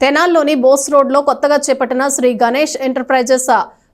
తెనాల్లోని బోస్ రోడ్లో కొత్తగా చేపట్టిన Shri Ganesh enterprises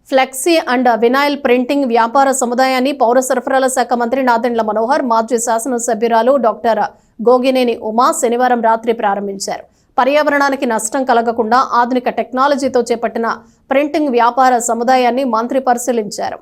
flexi and vinyl printing వ్యాపార సముదాయాన్ని పౌర సరఫరాల శాఖ మంత్రి నాదెండ్ల మనోహర్ మాజీ శాసనసభ్యురాలు డాక్టర్ గోగినేని ఉమా శనివారం రాత్రి ప్రారంభించారు. పర్యావరణానికి నష్టం కలగకుండా ఆధునిక టెక్నాలజీతో చేపట్టిన ప్రింటింగ్ వ్యాపార సముదాయాన్ని మంత్రి పరిశీలించారు.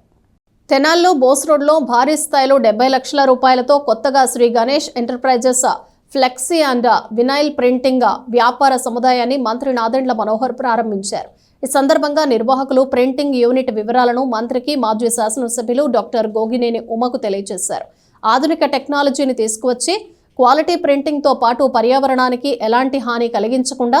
తెనాల్లో బోస్ రోడ్లో భారీ స్థాయిలో డెబ్బై లక్షల రూపాయలతో కొత్తగా Shri Ganesh enterprises flexi and vinyl printing వ్యాపార సముదాయాన్ని మంత్రి నాదెండ్ల మనోహర్ ప్రారంభించారు. ఈ సందర్భంగా నిర్వాహకులు ప్రింటింగ్ యూనిట్ వివరాలను మంత్రికి మాజీ శాసనసభ్యులు డాక్టర్ గోగినేని ఉమకు తెలియజేశారు. ఆధునిక టెక్నాలజీని తీసుకువచ్చి క్వాలిటీ ప్రింటింగ్తో పాటు పర్యావరణానికి ఎలాంటి హాని కలిగించకుండా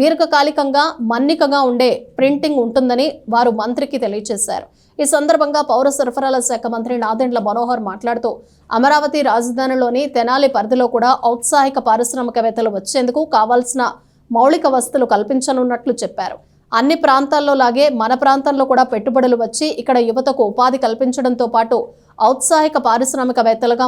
దీర్ఘకాలికంగా మన్నికగా ఉండే ప్రింటింగ్ ఉంటుందని వారు మంత్రికి తెలియజేశారు. ఈ సందర్భంగా పౌర సరఫరాల శాఖ మంత్రి నాదెండ్ల మనోహర్ మాట్లాడుతూ అమరావతి రాజధానిలోని తెనాలి పరిధిలో కూడా ఔత్సాహిక పారిశ్రామికవేత్తలు వచ్చేందుకు కావాల్సిన మౌలిక వసతులు కల్పించనున్నట్లు చెప్పారు. అన్ని ప్రాంతాల్లో లాగే మన ప్రాంతంలో కూడా పెట్టుబడులు వచ్చి ఇక్కడ యువతకు ఉపాధి కల్పించడంతో పాటు ఔత్సాహిక పారిశ్రామికవేత్తలుగా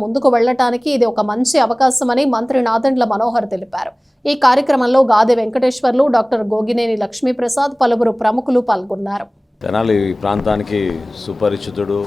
ముందుకు వెళ్ళటానికి ఇది ఒక మంచి అవకాశమని మంత్రి నాదెండ్ల మనోహర్ తెలిపారు. ఈ కార్యక్రమంలో గాది వెంకటేశ్వర్లు డాక్టర్ గోగినేని లక్ష్మీప్రసాద్ పలువురు ప్రముఖులు పాల్గొన్నారు. తెనాలి ప్రాంతానికి సుపరిచితుడు.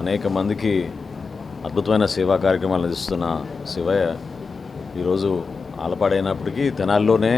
అనేక మందికి అద్భుతమైన సేవా కార్యక్రమాలు అందిస్తున్న శివయ్య ఈరోజు ఆలపాడైనప్పటికీ తెనాలిలోనే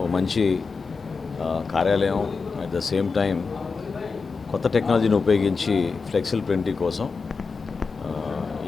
ఓ మంచి కార్యాలయం. అట్ ద సేమ్ టైం కొత్త టెక్నాలజీని ఉపయోగించి ఫ్లెక్సిల్ ప్రింటింగ్ కోసం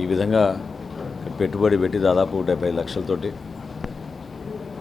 ఈ విధంగా పెట్టుబడి పెట్టి దాదాపు డెబ్బై లక్షలతోటి.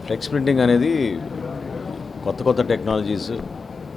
ఫ్లెక్స్ ప్రింటింగ్ అనేది కొత్త కొత్త టెక్నాలజీస్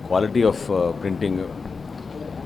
క్వాలిటీ ఆఫ్ ప్రింటింగ్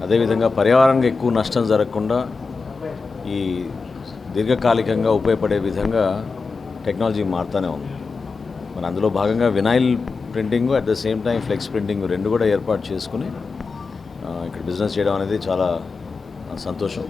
అదేవిధంగా పర్యావరణంగా ఎక్కువ నష్టం జరగకుండా ఈ దీర్ఘకాలికంగా ఉపయోగపడే విధంగా టెక్నాలజీ మారుతూనే ఉంది. మరి అందులో భాగంగా vinyl printing at the same time flex printing రెండు కూడా ఏర్పాటు చేసుకుని uh, ఇక్కడ బిజినెస్ చేయడం అనేది చాలా uh, సంతోషం.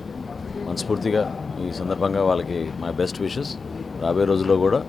మనస్ఫూర్తిగా ఈ సందర్భంగా వాళ్ళకి మై బెస్ట్ విషెస్ రాబోయే రోజుల్లో కూడా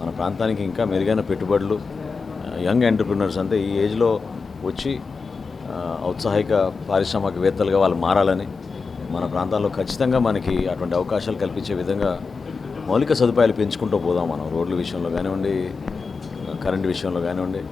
మన ప్రాంతానికి ఇంకా మెరుగైన పెట్టుబడులు యంగ్ ఎంటర్ప్రినర్స్ అంటే ఈ ఏజ్లో వచ్చి ఔత్సాహిక పారిశ్రామికవేత్తలుగా వాళ్ళు మారాలని మన ప్రాంతాల్లో ఖచ్చితంగా మనకి అటువంటి అవకాశాలు కల్పించే విధంగా మౌలిక సదుపాయాలు పెంచుకుంటూ పోదాం మనం. రోడ్ల విషయంలో కానివ్వండి కరెంట్ విషయంలో కానివ్వండి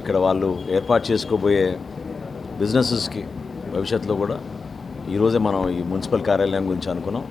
ఇక్కడ వాళ్ళు ఏర్పాటు చేసుకోబోయే బిజినెసెస్కి భవిష్యత్తులో కూడా ఈరోజే మనం ఈ మున్సిపల్ కార్యాలయం గురించి అనుకున్నాం.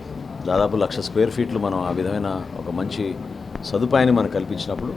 దాదాపు లక్ష స్క్వేర్ ఫీట్లు మనం ఆ విధమైన ఒక మంచి సదుపాయాన్ని మనం కల్పించినప్పుడు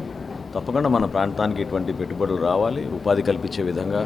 తప్పకుండా మన ప్రాంతానికి ఇటువంటి పెట్టుబడులు రావాలి ఉపాధి కల్పించే విధంగా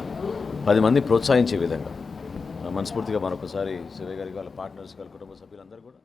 పది మంది ప్రోత్సహించే విధంగా. మనస్ఫూర్తిగా మరొకసారి శివయ్య గారికి వాళ్ళ పార్ట్నర్స్ వాళ్ళ కుటుంబ సభ్యులందరూ కూడా